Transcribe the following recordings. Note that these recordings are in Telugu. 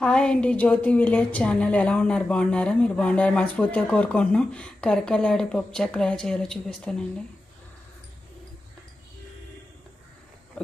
హాయ్ అండి జ్యోతి విలేజ్ ఛానల్. ఎలా ఉన్నారు? బాగున్నారా? మీరు బాగున్నారు? మనస్ఫూర్తిగా కోరుకుంటున్నాం. కరకలాడే పప్పు చక్కెర ఎలా చేయాలో చూపిస్తానండి.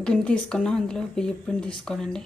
గిన్నె తీసుకున్నాం. అందులో బియ్యం పిండి తీసుకోనండి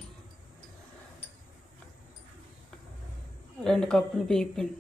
రెండు కప్పులు బియ్యం పిండి.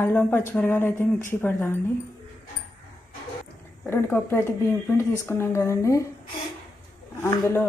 అల్లం పచ్చిమిరకాయలు అయితే మిక్సీ పెడదామండి రెండు కప్పులు అయితే బియ్యం పిండి తీసుకున్నాం కదండి. అందులో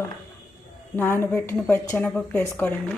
నానబెట్టిన పచ్చెనపప్పు వేసుకోవాలండి.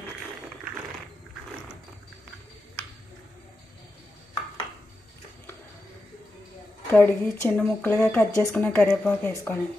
కడిగి చిన్న ముక్కలుగా కట్ చేసుకున్న కరివేపాకు వేసుకోవాలండి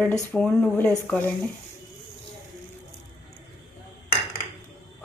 రెండు స్పూన్ నువ్వులు వేసుకోవాలండి.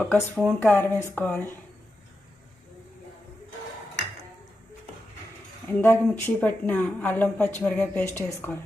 ఒక స్పూన్ కారం వేసుకోవాలి. ఇందాక మిక్సీ పట్టిన అల్లం పచ్చిమిరకాయ పేస్ట్ వేసుకోవాలి.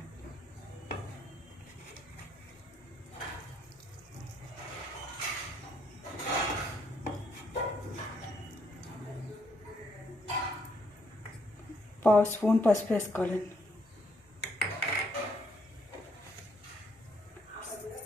పావు స్పూన్ పసుపు వేసుకోవాలండి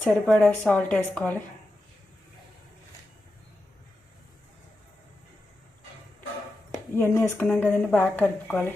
సరిపడా సాల్ట్ వేసుకోవాలి. ఇవన్నీ వేసుకున్నాం కదండి బాగా కలుపుకోవాలి.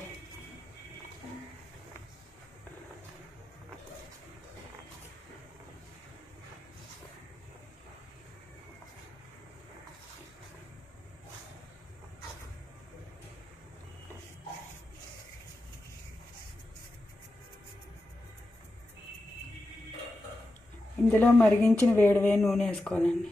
ఇందులో మరిగించిన వేడి వేడి నూనె వేసుకోవాలండి.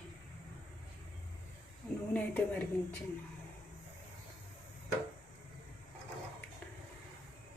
నూనె అయితే మరిగించింది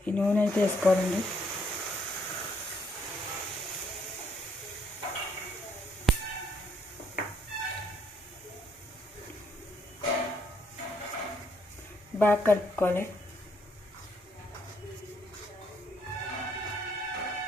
ఈ నూనె అయితే వేసుకోవాలండి. బాగా కలుపుకోవాలి.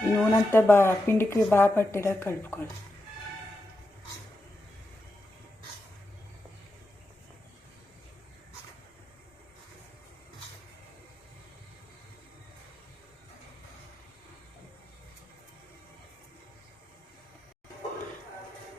ఈ నూనె అంతా బాగా పిండికి బాగా పట్టేలా కలుపుకోవాలి.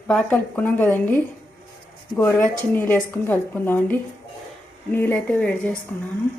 బాగా కలుపుకున్నాం కదండి. గోరువెచ్చని నీళ్ళు వేసుకుని కలుపుకుందామండి. నీళ్ళైతే వేడి చేసుకున్నాను.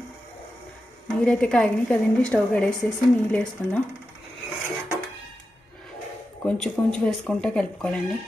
నీరైతే కాగినాయి కదండి. స్టవ్ కడేసేసి నీళ్ళు వేసుకుందాం. కొంచెం కొంచెం వేసుకుంటే కలుపుకోవాలండి.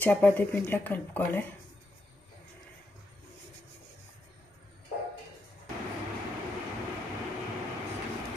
చపాతీ పిండిలో కలుపుకోవాలి.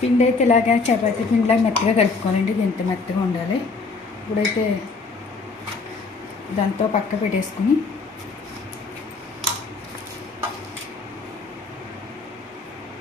పిండి అయితే ఇలాగా చపాతీ పిండిలాగా మెత్తగా కలుపుకోవాలండి ఇది ఇంత మెత్తగా ఉండాలి. ఇప్పుడైతే దాంతో పక్క పెట్టేసుకుని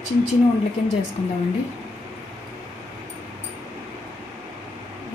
చిన్న చిన్న ఉండల కింద చేసుకుందామండి.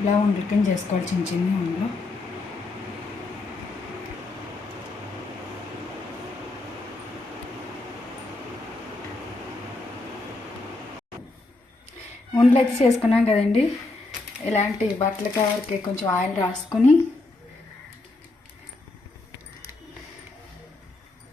ఇలా ఉండల కింద చేసుకోవాలి చిన్న చిన్న ఉండలు. ఉండలు అయితే చేసుకున్నాం కదండి. ఇలాంటి బట్టల కవర్కి కొంచెం ఆయిల్ రాసుకొని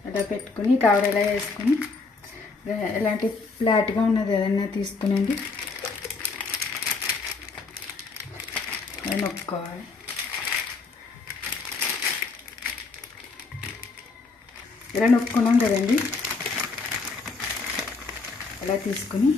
అలా పెట్టుకుని కవర్ ఎలా వేసుకుని ఇలాంటి ఫ్లాట్గా ఉన్నది ఏదైనా తీసుకునండి. నొక్కోవాలి. ఇలా నొక్కున్నాం కదండి. అలా తీసుకుని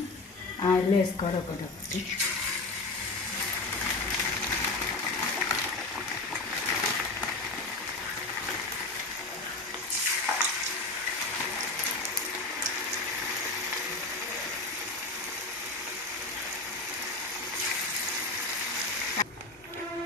ఆయిల్ వేసుకోవాలి ఒకటి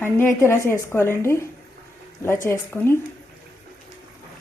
అన్నీ అయితే ఇలా చేసుకోవాలండి. ఇలా చేసుకుని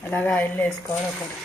అలాగ ఆయిల్ వేసుకోవాలి ఒకటి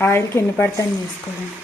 ఆయిల్కి ఎన్ని పడతాను తీసుకోవాలండి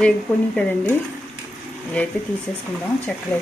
రేగిపోయినాయి కదండి. ఇవి అయితే తీసేసుకుందాం చెక్కలు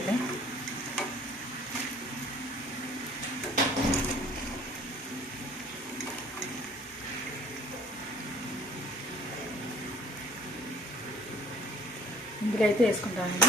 ఇందులో అయితే వేసుకుంటానండి.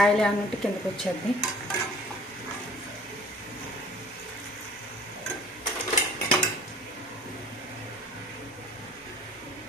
ఆయిల్ ఏమన్నట్టు కిందకు వచ్చేది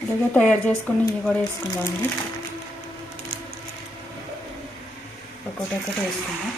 ఇలాగే తయారు చేసుకుని ఇవి కూడా వేసుకుందామండి. ఒక్కొక్కటి ఒక్కటి వేసుకుందాం.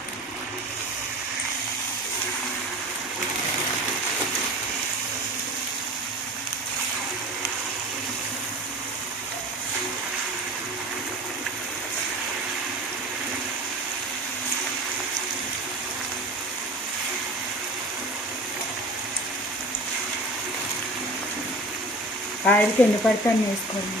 ఆయిల్కి ఎన్ని పడితే అన్ని వేసుకోండి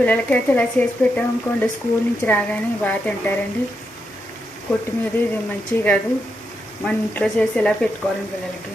పిల్లలకైతే ఇలా చేసి పెట్టామనుకోండి స్కూల్ నుంచి రాగానే బాగా తింటారండి. కొట్టుమీద ఇది మంచిది కాదు. మన ఇంట్లో చేసి ఇలా పెట్టుకోవాలండి పిల్లలకి?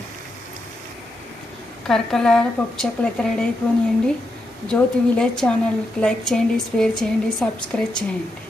కరకలాల పప్పు చెప్పులు అయితే రెడీ అయిపోయినాయండి. జ్యోతి విలేజ్ ఛానల్ లైక్ చేయండి షేర్ చేయండి సబ్స్క్రైబ్ చేయండి.